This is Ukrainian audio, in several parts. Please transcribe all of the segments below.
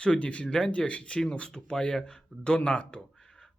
Сьогодні Фінляндія офіційно вступає до НАТО.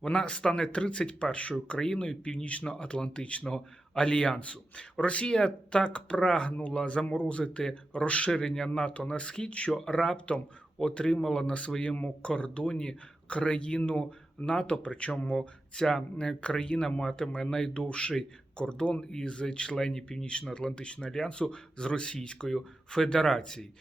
Вона стане 31-ю країною Північно-Атлантичного альянсу. Росія так прагнула заморозити розширення НАТО на схід, що раптом отримала на своєму кордоні країну НАТО. Причому ця е, країна матиме найдовший кордон із членів Північно-Атлантичного альянсу з Російською Федерацією.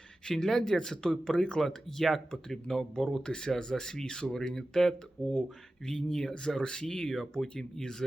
Фінляндія це той приклад, як потрібно боротися за свій суверенітет у війні з Росією, а потім із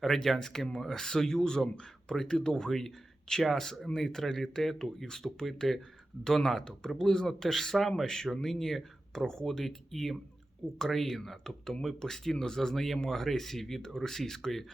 Радянським Союзом, пройти довгий час нейтралітету і вступити до НАТО. Приблизно те ж саме, що нині проходить і Україна. Тобто ми постійно зазнаємо агресії від Російської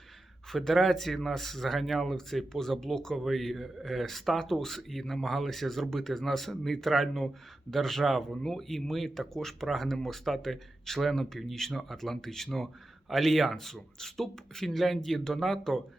Федерації. Нас заганяли в цей позаблоковий е, статус і намагалися зробити з нас нейтральну державу. Ну і ми також прагнемо стати членом Північно-Атлантичного альянсу. Вступ Фінляндії до НАТО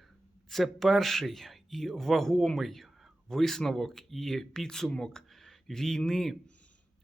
це перший і вагомий висновок і підсумок війни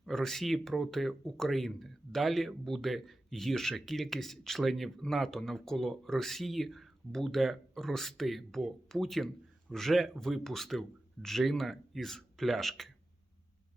Росії проти України. Далі буде гірше. Кількість членів НАТО навколо Росії буде рости, бо Путін вже випустив джина із пляшки.